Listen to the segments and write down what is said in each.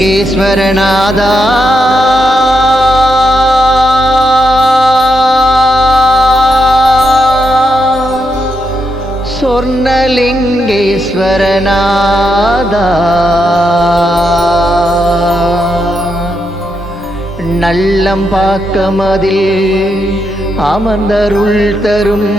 லிங்கேஸ்வரநாதா. சொர்ணலிங்கேஸ்வரநாதா. நல்லம் பாக்கமதில் அமர்ந்தருள் தரும்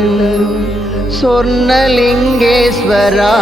சொர்ணலிங்கேஸ்வரா.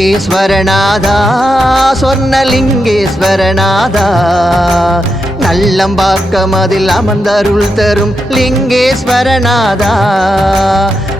லிங்கேஸ்வரநாதா சொர்ணலிங்கேஸ்வரநாதா. நல்லம்பாக்கம் அதில் அமர்ந்தருள் தரும் லிங்கேஸ்வரநாதா.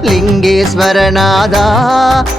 லிங்கேஸ்வரநாதா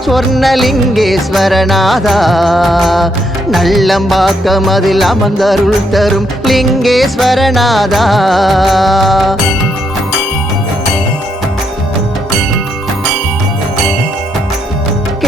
சொர்ண லிங்கேஸ்வரநாதா நல்லம்பாக்கம் அதில் அமர்ந்தருள் தரும் லிங்கேஸ்வரநாதா.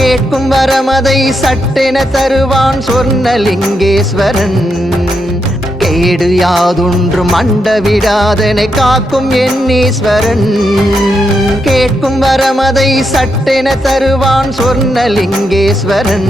கேட்கும் வரமதை சட்டென தருவான் சொன்ன லிங்கேஸ்வரன் கேடு யாதொன்று மண்டவிடாதனை காக்கும் என்னீஸ்வரன் கேட்கும் வரமதை சட்டென தருவான் சொன்ன லிங்கேஸ்வரன்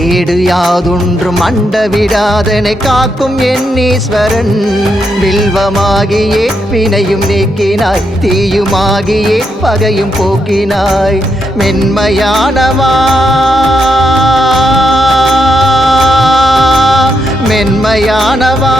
கேடு யாதொன்று மண்ட விடாதனை காக்கும் ஈஸ்வரன் வில்வமாகியே வினையும் நீக்கினாய் தீயுமாகியே பகையும் போக்கினாய். மென்மையானவா மென்மையானவா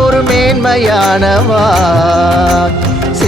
ஒரு மேன்மையானவா.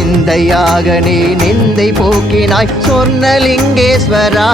சிந்தையாக நீ நிந்தை போக்கினாய். சொர்ண லிங்கேஸ்வரா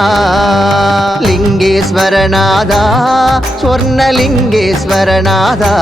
லிங்கேஸ்வரநாதா சொர்ண லிங்கேஸ்வரநாதா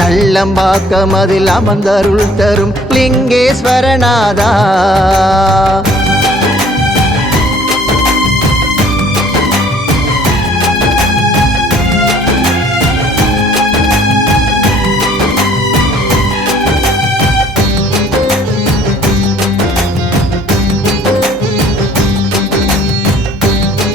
நல்லம்பாக்கம் அதில் அமர்ந்தருள் தரும் லிங்கேஸ்வரநாதா.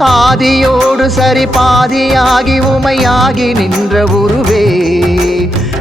ஆதியோடு சரி பாதியாகி உமையாகி நின்ற உருவே.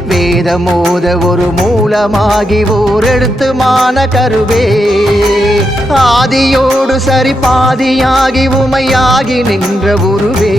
வேதமோத ஒரு மூலமாகி ஓரெடுத்து மான கருவே. ஆதியோடு சரி பாதியாகி உமையாகி நின்ற உருவே.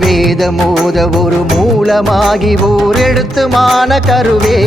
வேதமோத ஒரு மூலமாகி ஓரெடுத்து மான கருவே.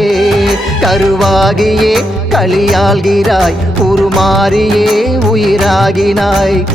கருவாகியே களியாள்கிறாய் உருமாறியே உயிராகினாய்.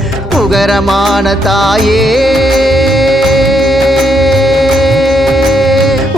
உகரமான தாயே.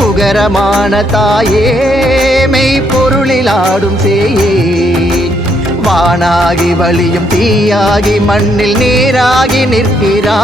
உகரமான தாயே மெய்ப்பொருளில் ஆடும் சேயே. வானாகி வழியும் தீயாகி மண்ணில் நீராகி நிற்கிறா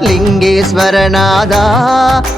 லிங்கேஸ்வரநாதா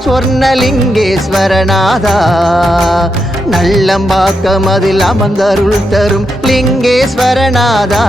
சொர்ணலிங்கேஸ்வரநாதா. நல்லம்பாக்கம் அதில் அமர்ந்தருள் தரும் லிங்கேஸ்வரநாதா.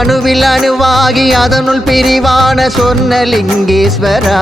அணுவில் அணுவாகி அதனுள் பிரிவான சொன்ன லிங்கேஸ்வரா.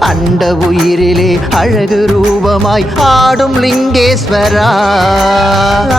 அண்ட உயிரிலே அழகு ரூபமாய் ஆடும் லிங்கேஸ்வரா.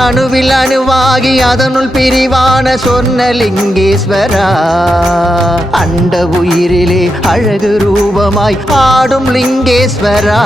அணுவில் அணுவாகி அதனுள் பிரிவான சொன்ன லிங்கேஸ்வரா. அண்ட உயிரிலே அழகு ரூபமாய் ஆடும் லிங்கேஸ்வரா.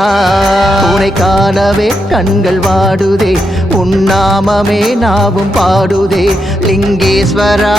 உனை காணவே கண்கள் வாடுதே உன்னாமமே நாவும் பாடுதே லிங்கேஸ்வரா.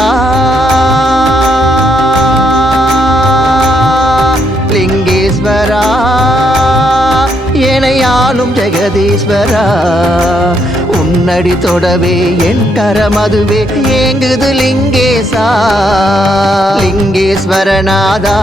லிங்கேஸ்வரா. எனையாளும் ஜெகதீஸ்வரா. உன்னடி தொடவே என் கரமதுவே ஏங்குது லிங்கேசா லிங்கேஸ்வரநாதா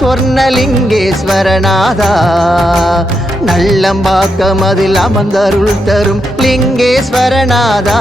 சொர்ணலிங்கேஸ்வரநாதா நல்லம்பாக்கம் அதில் அமர்ந்தருள் தரும் லிங்கேஸ்வரநாதா.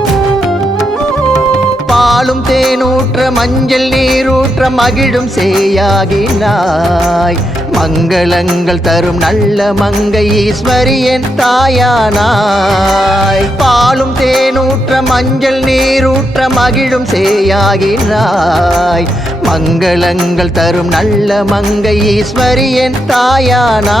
மஞ்சள் நீரூற்ற மகிழும் சேயாகினாய். மங்களங்கள் தரும் நல்ல மங்கை ஈஸ்வரியன் தாயானாய். பாலும் தேனூற்ற மஞ்சள் நீரூற்ற மகிழும் சேயாகினாய். மங்களங்கள் தரும் நல்ல மங்கை ஈஸ்வரியன் தாயானா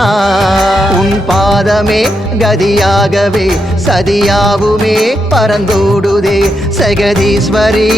உன் பாதமே கதியாகவே சதியாவுமே பரந்தோடுதே சகதீஸ்வரி.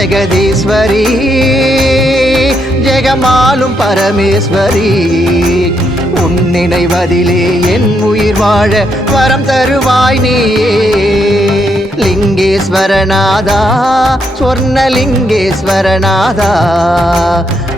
ஜெகதீஸ்வரி ஜெகமாலும் பரமேஸ்வரி உன் நினைவதிலே என் உயிர் வாழ வரம் தருவாய் நீயே. லிங்கேஸ்வரநாதா சொர்ணலிங்கேஸ்வரநாதா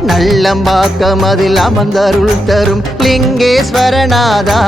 நல்லம்பாக்கம் அதில் அமர்ந்தருள் தரும் லிங்கேஸ்வரநாதா.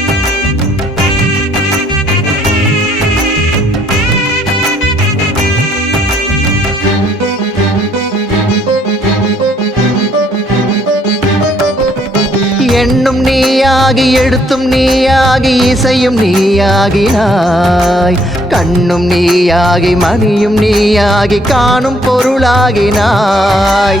எண்ணும் நீயாகி எழுத்தும் நீயாகி இசையும் நீயாகினாய். கண்ணும் நீயாகி மணியும் நீயாகி காணும் பொருளாகினாய்.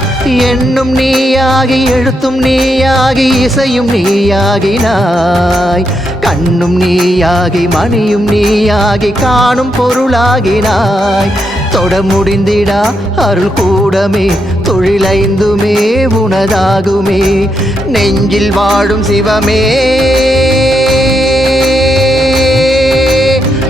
எண்ணும் நீயாகி எழுத்தும் நீயாகி இசையும் நீயாகினாய். கண்ணும் நீயாகி மணியும் நீயாகி காணும் பொருளாகினாய். தொட முடிந்திடா அருள் கூடமே தொழிலைந்துமே உனதாகுமே. நெஞ்சில் வாழும் சிவமே.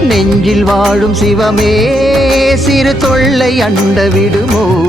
நெஞ்சில் வாழும் சிவமே. சிறு தொல்லை அண்ட விடுமோ.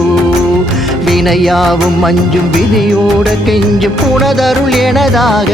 வினையாவும் மஞ்சும் விதியோட கெஞ்சும் புனதருள் எனதாக.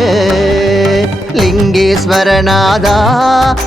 லிங்கேஸ்வரநாதா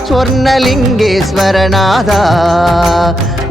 சொர்ணலிங்கேஸ்வரநாதா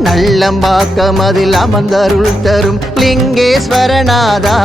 நல்லம்பாக்கம் அதில் அமர்ந்தருள் தரும் லிங்கேஸ்வரநாதா.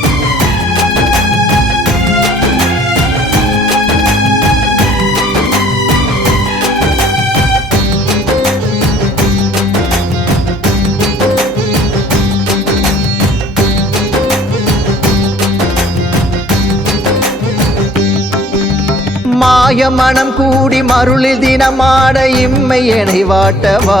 மாய மனம் கூடி மருளில் தினமாட இம்மை எனை வாட்டவா?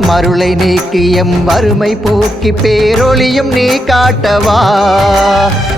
மருளை நீக்கி எம் வறுமை போக்கி பேரொளியும் நீ காட்டவா?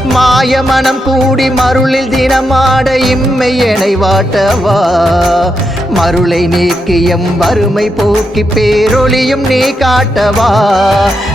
மாய மனம் கூடி மருளில் தினமாட இம்மை எனை வாட்டவா? மருளை நீக்கி எம் வறுமை போக்கி பேரொளியும் நீ காட்டவா?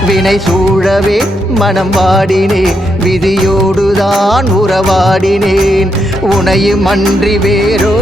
வினை சூழவே மனம் வாடினே விதியோடுதான் உறவாடினேன். உனையும் அன்றி வேறோ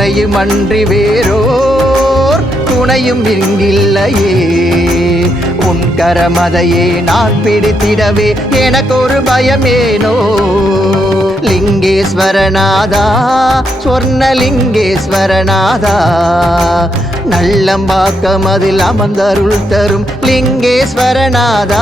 துணையும் அன்றி வேறோர் துணையும் இங்கில்லையே. உன் கரமதையே நான் பிடித்திடவே எனக்கு ஒரு பயமேனோ? லிங்கேஸ்வரநாதா சொர்ணலிங்கேஸ்வரநாதா நல்லம்பாக்கம் அதில் அமர்ந்தருள் தரும் லிங்கேஸ்வரநாதா.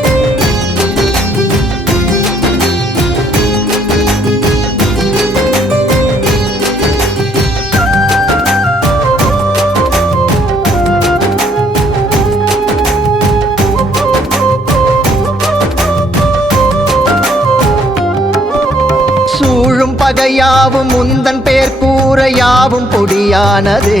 யாவும் முந்தன் பெயர் கூற யாவும் பொடியானதே.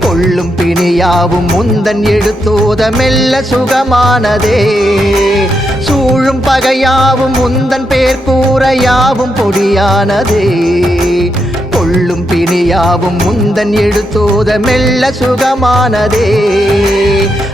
கொள்ளும் பிணியாவும் முந்தன் எடுத்தோத மெல்ல சுகமானதே. சூழும் பகையாவும் முந்தன் பேர் கூற யாவும் பொடியானதே. கொள்ளும் பிணியாவும் முந்தன் எடுத்தோத மெல்ல சுகமானதே.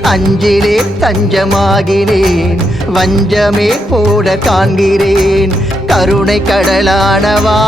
அஞ்சிலே தஞ்சமாகினேன் வஞ்சமே போட காண்கிறேன். கருணை கடலானவா?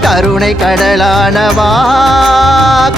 கருணை கடலானவா?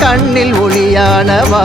கண்ணில் ஒளியானவா?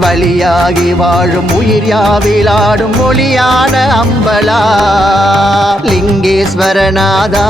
வழியாகி வாழும் உயிர் யாவிலாடும் மொழியான அம்பலா? லிங்கேஸ்வரநாதா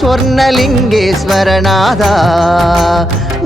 சொர்ணலிங்கேஸ்வரநாதா?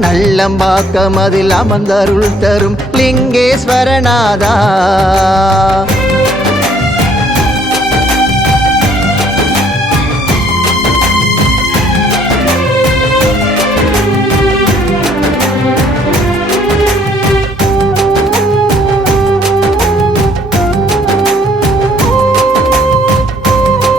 நல்லம்பாக்கம் அதில் அமர்ந்தருள் தரும் லிங்கேஸ்வரநாதா?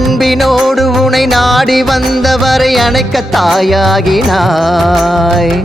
அன்பினோடு உனை நாடி வந்தவரை அணைக்க தாயாகினாய்.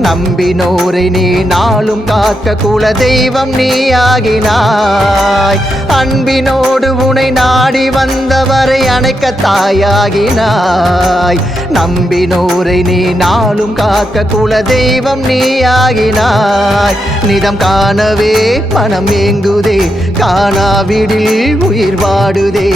நம்பினோரை நீ நாளும் காக்க குல தெய்வம் நீ ஆகினாய் அன்பினோடு உனை நாடி வந்தவரை அணைக்க தாயாகினாய். நம்பினோரை நீ நாளும் காக்க குல தெய்வம் நீ ஆகினாய் நிதம் காணவே மனம் ஏங்குதே காணாவிடில் உயிர் வாடுதே.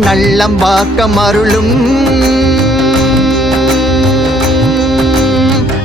நல்லம்பாக்கம் அருளும்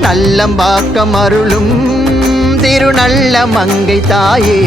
நல்லம்பாக்கம் அருளும் திருநல்ல மங்கை தாயே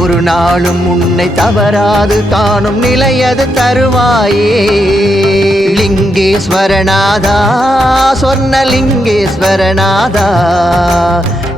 ஒரு நாளும் உன்னை தவறாது காணும் நிலையது தருவாயே. லிங்கேஸ்வரநாதா சொன்ன லிங்கேஸ்வரநாதா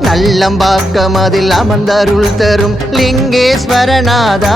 நல்லம்பாக்கம் அதில் அமர்ந்தருள் தரும் லிங்கேஸ்வரநாதா.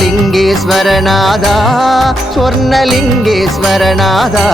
லிங்கேஸ்வரநாதா சொர்ணலிங்கேஸ்வரநாதா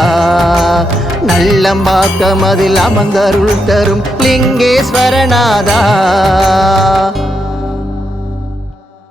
நல்லம்பாக்கம் அதில் அமர்ந்தருள் தரும் லிங்கேஸ்வரநாதா.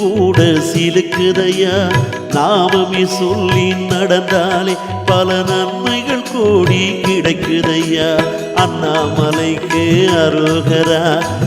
கூட சிலுக்குதையா? நாமமே சொல்லி நடந்தாலே பல நன்மைகள் கூடி கிடைக்குதையா? அண்ணாமலைக்கு அருகரா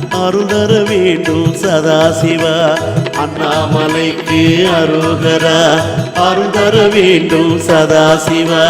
அருளர வேண்டும் சதாசிவா. அண்ணாமலைக்கு அருகரா அருளர வேண்டும் சதாசிவா.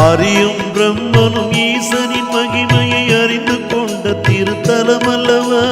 ஆரியும் பிரம்மனும் ஈசனின் மகிமையை அறிந்து கொண்ட திருத்தலம் அல்லவா?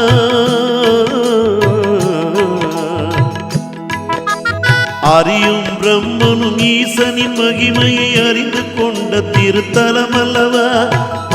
அறியும் பிரம்மனும் ஈசனின் மகிமையை அறிந்து கொண்ட திருத்தலம் அல்லவா?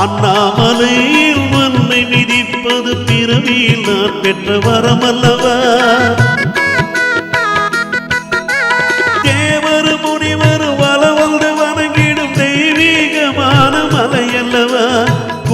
அண்ணாமலையில் மண்ணை மிதிப்பது பிறவியில் நான் பெற்ற வரமல்லவா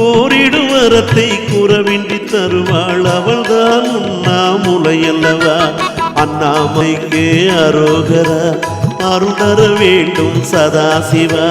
கோரிடும் வரத்தை குறவின்றி தருவாள் அவள்தான் உண்ணாமுலை அல்லவா? அண்ணாமைக்கு அரோகரா அருணர வேண்டும் சதாசிவா.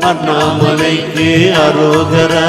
அண்ணாமலைக்கு அரோகரா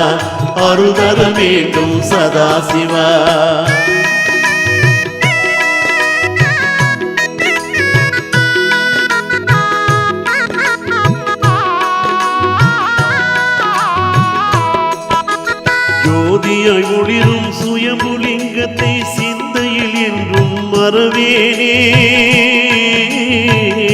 அருணர வேண்டும் சதாசிவா.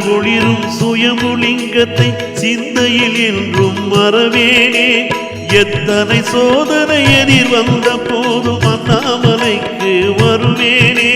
ஜோதியாய் ஒளிரும் சுயமுலிங்கத்தை சிந்தையில் என்றும் மறவேனே எத்தனை சோதனை எதிர் வந்த போதும் அண்ணாமலைக்கு வருவேனே.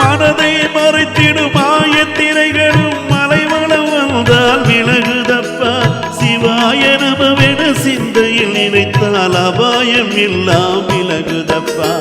மனதை மறைத்திடும் ஆயத்திரைகளும் மலைவளம் வந்தால் விலகுதப்பா. சிவாய நமவென சிந்தையில் நினைத்தால் அபாயம் எல்லாம் விலகுதப்பா.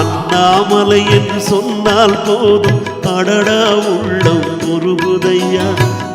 அண்ணாமலை என்று சொன்னால் போதும். அடடா உள்ளம் உருகுதையா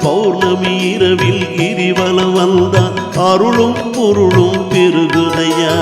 பௌர்ணமி இரவில் கிரிவலம் வந்தான் அருளும் பொருளும் பெருகுதையா?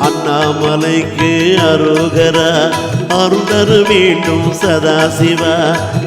அண்ணாமலைக்கு அரோகரா? அருளர் வேண்டும் சதாசிவா?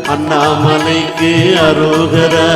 அண்ணாமலைக்கு அரோகரா?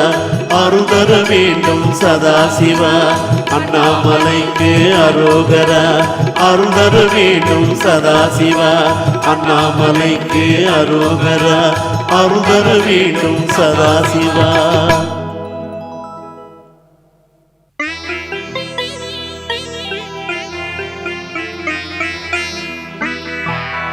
அருளர் வேண்டும் சதாசிவா? அண்ணாமலைக்கு அரோகரா அருளர் வேண்டும் சதாசிவா. அண்ணாமலைக்கு அரோகரா அருளர் வேண்டும் சதாசிவா.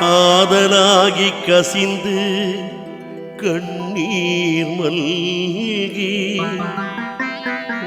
காதலாகி கசிந்து கண்ணீர் மல்கி.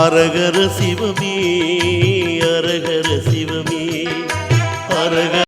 தாரகர சிவமே